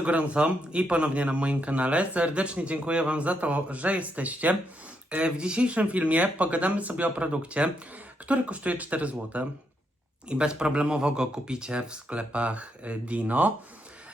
bardzo gorąco i ponownie na moim kanale. Serdecznie dziękuję Wam za to, że jesteście. E, W dzisiejszym filmie pogadamy sobie o produkcie, który kosztuje 4 zł i bezproblemowo go kupicie w sklepach e, Dino.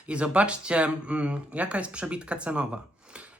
I zobaczcie, mm, jaka jest przebitka cenowa.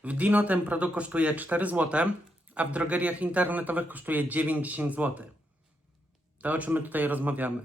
W Dino ten produkt kosztuje 4 zł, a w drogeriach internetowych kosztuje 9-10 zł. To o czym my tutaj rozmawiamy.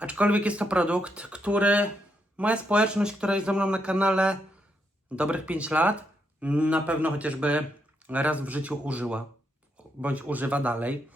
Aczkolwiek jest to produkt, który moja społeczność, która jest ze mną na kanale dobrych 5 lat, na pewno chociażby raz w życiu użyła, bądź używa dalej,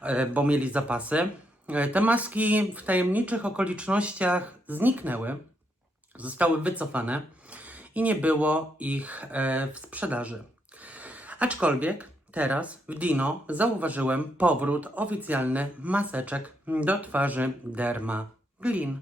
e, bo mieli zapasy. E, Te maski w tajemniczych okolicznościach zniknęły, zostały wycofane i nie było ich e, w sprzedaży. Aczkolwiek teraz w Dino zauważyłem powrót oficjalny maseczek do twarzy Derma Glin.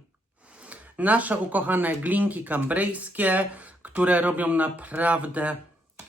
Nasze ukochane glinki kambryjskie, które robią naprawdę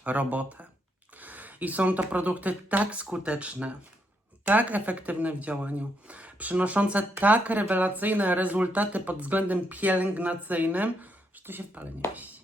robotę. I są to produkty tak skuteczne, tak efektywne w działaniu, przynoszące tak rewelacyjne rezultaty pod względem pielęgnacyjnym, że to się w pale nie mieści.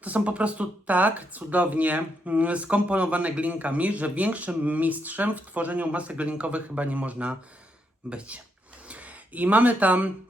To są po prostu tak cudownie mm, skomponowane glinkami, że większym mistrzem w tworzeniu masek glinkowych chyba nie można być. I mamy tam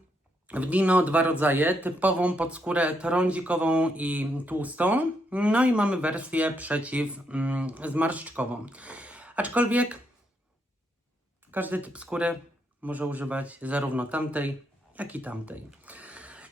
w Dino dwa rodzaje, typową podskórę trądzikową i tłustą, no i mamy wersję przeciw mm, zmarszczkową. Aczkolwiek każdy typ skóry może używać zarówno tamtej, jak i tamtej.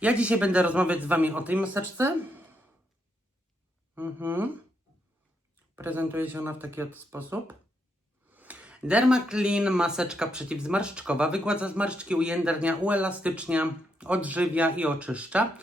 Ja dzisiaj będę rozmawiać z Wami o tej maseczce. Mhm. Prezentuje się ona w taki oto sposób. Derma Clean maseczka przeciwzmarszczkowa wygładza zmarszczki, ujędrnia, uelastycznia, odżywia i oczyszcza.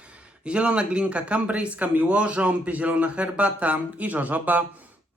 Zielona glinka kambryjska, miłożąb, zielona herbata i żożoba.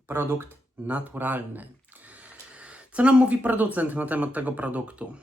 Produkt naturalny. Co nam mówi producent na temat tego produktu?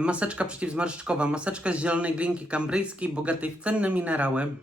Maseczka przeciwzmarszczkowa. Maseczka z zielonej glinki kambryjskiej, bogatej w cenne minerały,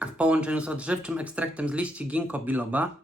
w połączeniu z odżywczym ekstraktem z liści ginkgo biloba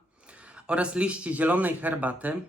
oraz liści zielonej herbaty.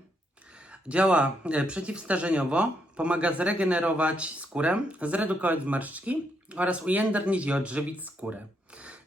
Działa e, przeciwstarzeniowo, pomaga zregenerować skórę, zredukować zmarszczki oraz ujędrnić i odżywić skórę.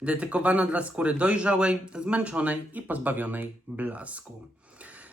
Dedykowana dla skóry dojrzałej, zmęczonej i pozbawionej blasku.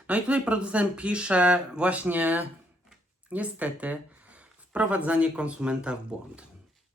No i tutaj producent pisze właśnie, niestety, wprowadzanie konsumenta w błąd.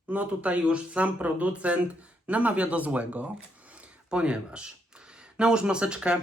No tutaj już sam producent namawia do złego, ponieważ nałóż maseczkę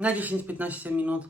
na 10-15 minut,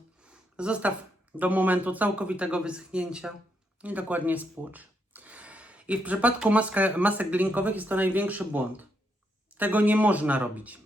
zostaw do momentu całkowitego wyschnięcia i dokładnie spłucz. I w przypadku maska, masek glinkowych jest to największy błąd. Tego nie można robić.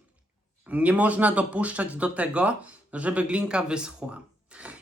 Nie można dopuszczać do tego, żeby glinka wyschła.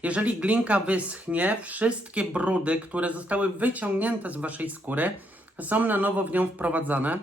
Jeżeli glinka wyschnie, wszystkie brudy, które zostały wyciągnięte z waszej skóry, są na nowo w nią wprowadzane.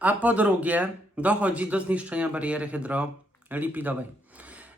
A po drugie, dochodzi do zniszczenia bariery hydrolipidowej.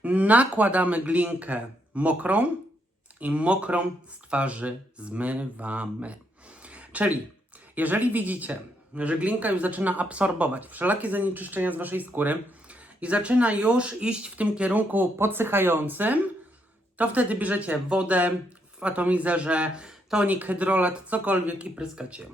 Nakładamy glinkę mokrą i mokrą z twarzy zmywamy. Czyli, jeżeli widzicie, że glinka już zaczyna absorbować wszelakie zanieczyszczenia z waszej skóry i zaczyna już iść w tym kierunku podsychającym, to wtedy bierzecie wodę w atomizerze, tonik, hydrolat, cokolwiek i pryskacie.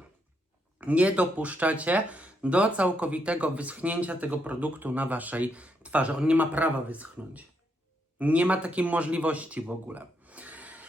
Nie dopuszczacie do całkowitego wyschnięcia tego produktu na waszej twarzy. On nie ma prawa wyschnąć. Nie ma takiej możliwości w ogóle.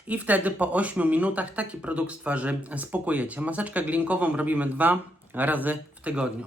I wtedy po 8 minutach taki produkt z twarzy spokojecie. Maseczkę glinkową robimy dwa razy w tygodniu.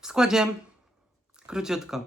W składzie króciutko.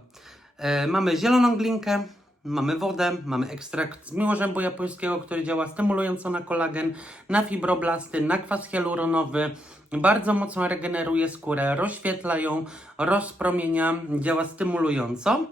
E, mamy zieloną glinkę, mamy wodę, mamy ekstrakt z miłożębu japońskiego, który działa stymulująco na kolagen, na fibroblasty, na kwas hialuronowy. Bardzo mocno regeneruje skórę, rozświetla ją, rozpromienia, działa stymulująco.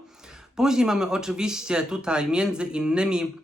Później mamy oczywiście tutaj między innymi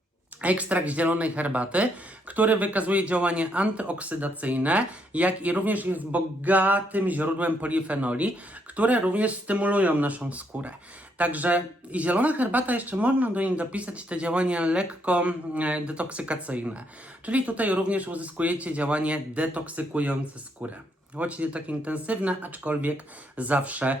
ekstrakt zielonej herbaty, który wykazuje działanie antyoksydacyjne, jak i również jest bogatym źródłem polifenoli, które również stymulują naszą skórę. Także zielona herbata jeszcze można do niej dopisać te działania lekko e, detoksykacyjne. Czyli tutaj również uzyskujecie działanie detoksykujące skórę. Choć nie tak intensywne, aczkolwiek zawsze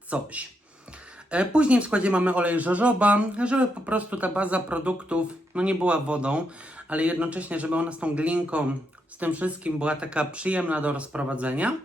coś. E, Później w składzie mamy olej żożoba, żeby po prostu ta baza produktów no nie była wodą, ale jednocześnie, żeby ona z tą glinką, z tym wszystkim była taka przyjemna do rozprowadzenia.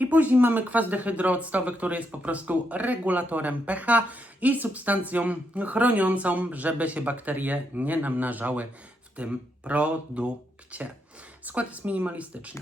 I później mamy kwas dehydrooctowy, który jest po prostu regulatorem pH i substancją chroniącą, żeby się bakterie nie namnażały w tym produkcie. Skład jest minimalistyczny.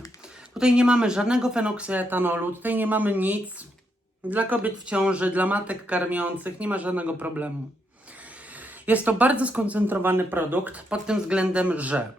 Tutaj nie mamy żadnego fenoksyetanolu, tutaj nie mamy nic. Dla kobiet w ciąży, dla matek karmiących nie ma żadnego problemu. Jest to bardzo skoncentrowany produkt pod tym względem, że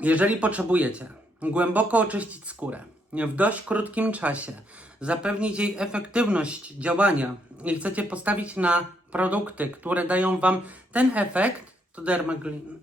jeżeli potrzebujecie głęboko oczyścić skórę w dość krótkim czasie, zapewnić jej efektywność działania i chcecie postawić na produkty, które dają Wam ten efekt, to Dermaglin.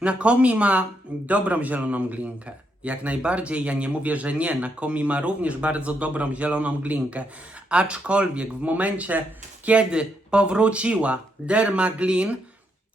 Nakomi ma dobrą zieloną glinkę. Jak najbardziej, ja nie mówię, że nie. Nakomi ma również bardzo dobrą zieloną glinkę. Aczkolwiek w momencie, kiedy powróciła Dermaglin,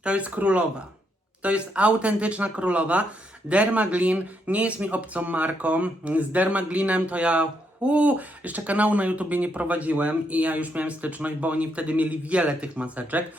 to jest królowa. To jest autentyczna królowa. Dermaglin nie jest mi obcą marką. Z Dermaglinem to ja uu, jeszcze kanału na YouTubie nie prowadziłem i ja już miałem styczność, bo oni wtedy mieli wiele tych maseczek.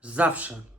Zawsze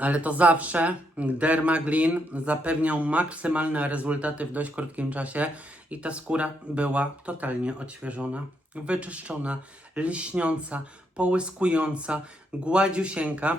ale to zawsze Dermaglin zapewniał maksymalne rezultaty w dość krótkim czasie i ta skóra była totalnie odświeżona, wyczyszczona, lśniąca, połyskująca, gładziusieńka.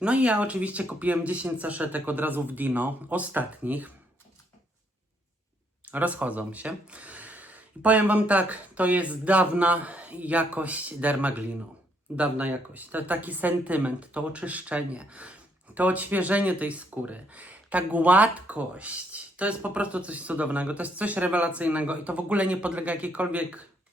No i ja oczywiście kupiłem 10 saszetek od razu w Dino, ostatnich. Rozchodzą się. I powiem Wam tak, to jest dawna jakość Dermaglinu. Dawna jakość. To taki sentyment, to oczyszczenie, to odświeżenie tej skóry, ta gładkość. To jest po prostu coś cudownego, to jest coś rewelacyjnego i to w ogóle nie podlega jakiejkolwiek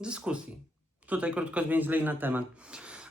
dyskusji. Tutaj krótko zwięźlej na temat.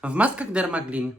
W maskach Dermaglin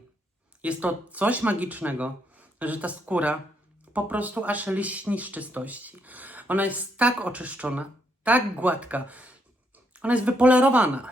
jest to coś magicznego, że ta skóra po prostu aż lśni z czystości. Ona jest tak oczyszczona, tak gładka. Ona jest wypolerowana.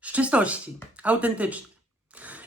Z czystości, autentycznie.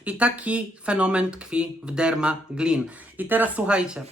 I taki fenomen tkwi w Dermaglin. I teraz słuchajcie.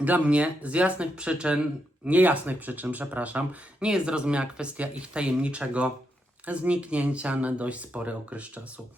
Dla mnie z jasnych przyczyn, niejasnych przyczyn, przepraszam, nie jest zrozumiała kwestia ich tajemniczego zniknięcia na dość spory okres czasu.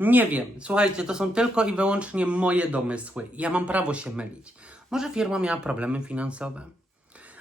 Nie wiem, słuchajcie, to są tylko i wyłącznie moje domysły. Ja mam prawo się mylić. Może firma miała problemy finansowe.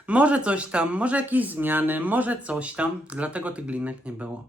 Może coś tam, może jakieś zmiany, może coś tam, dlatego tych glinek nie było.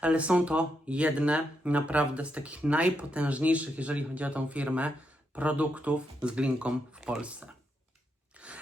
Ale są to jedne naprawdę z takich najpotężniejszych, jeżeli chodzi o tą firmę, produktów z glinką w Polsce.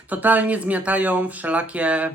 Totalnie zmiatają wszelakie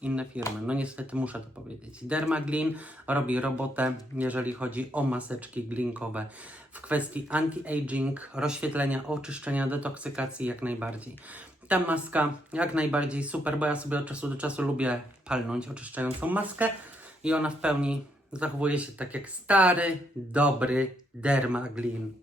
inne firmy. No niestety muszę to powiedzieć. Dermaglin robi robotę, jeżeli chodzi o maseczki glinkowe w kwestii anti-aging, rozświetlenia, oczyszczenia, detoksykacji jak najbardziej. Ta maska jak najbardziej super, bo ja sobie od czasu do czasu lubię palnąć oczyszczającą maskę i ona w pełni zachowuje się tak jak stary, dobry Dermaglin.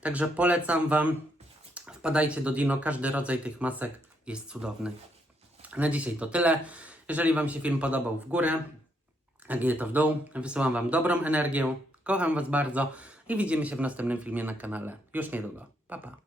Także polecam Wam, wpadajcie do Dino, każdy rodzaj tych masek jest cudowny. Na dzisiaj to tyle. Jeżeli Wam się film podobał w górę, jak nie to w dół, wysyłam Wam dobrą energię, kocham Was bardzo i widzimy się w następnym filmie na kanale już niedługo. Pa, pa.